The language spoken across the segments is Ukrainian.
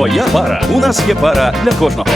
Твоя пара. У нас є пара для кожного.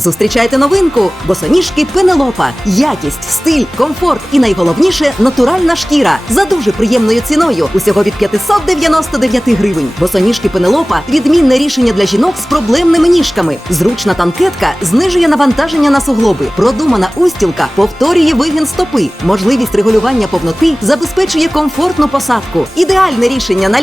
Зустрічайте новинку босоніжки Пенелопа. Якість, стиль, комфорт і найголовніше натуральна шкіра за дуже приємною ціною. Усього від 599 гривень. Босоніжки Пенелопа відмінне рішення для жінок з проблемними ніжками. Зручна танкетка знижує навантаження на суглоби. Продумана устілка повторює вигін стопи. Можливість регулювання повноти забезпечує комфортну посадку. Ідеальне рішення на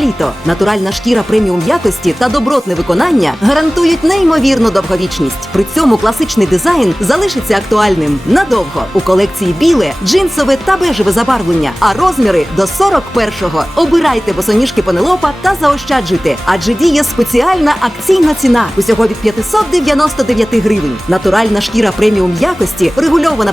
літо. Натуральна шкіра преміум якості та добротне виконання гарантують неймовірну довговічність. При цьому класичний дизайн залишиться актуальним надовго. У колекції біле, джинсове та бежеве забарвлення, а розміри до 41-го. Обирайте босоніжки Пенелопа та заощаджуйте, адже діє спеціальна акційна ціна усього від 599 гривень. Натуральна шкіра преміум якості, регульована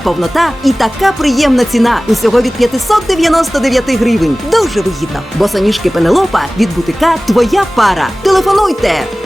повнота і така приємна ціна усього від 599 гривень. Дуже вигідно. Босоніжки Пенелопа від бутика Твоя пара. Телефонуйте!